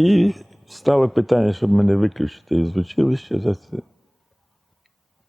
І стало питання, щоб мене виключити з училища за це.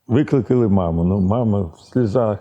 Викликали маму. Ну, мама в сльозах.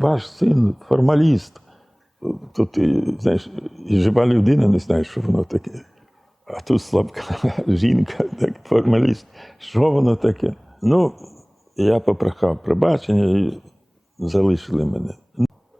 Ваш син формаліст. То ти, знаєш, і жива людина не знає, що воно таке. А тут слабка жінка, так, формаліст. Що воно таке? Ну, я попрохав пробачення і залишили мене.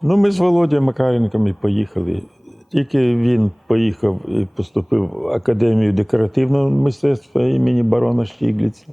Ну, ми з Володією Макаренком і поїхали. Тільки він поїхав і поступив в Академію декоративного мистецтва імені барона Штігліца.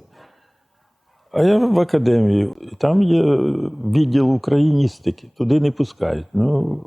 А я в академію. Там є відділ україністики, туди не пускають. Ну,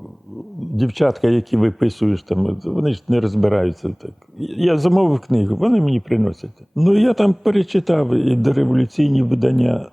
дівчатка, які виписуєш, там, вони ж не розбираються так. Я замовив книгу, вони мені приносять. Ну, я там перечитав і дореволюційні видання,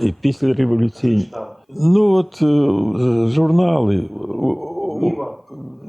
і післяреволюційні. Ну, от е, журнали.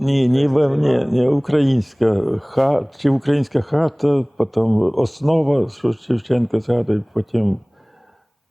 Ні, ні, ні, ні, українська хата, чи українська хата, потім основа, що Шевченко згадує, потім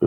е,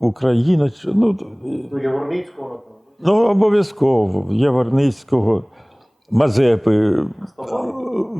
Україна. чи- Ну, Ну, Яворницького, напевно. ну обов'язково. Яворницького, Мазепи,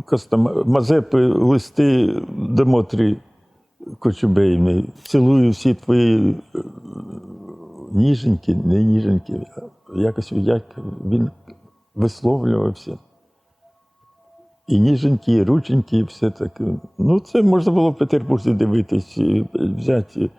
Костома- Мазепи, листи Демотрі Кочубейної. Цілую всі твої е, ніженьки, не ніженьки. Якось як він висловлювався. І ніженькі, і рученькі, і все таке. Ну, це можна було в Петербурзі дивитись, взяти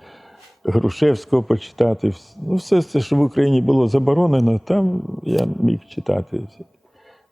Грушевського почитати. Ну, все це, що в Україні було заборонено, там я міг читати.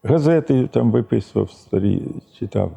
Газети там виписував старі, читав.